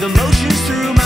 with emotions through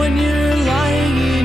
When you're lying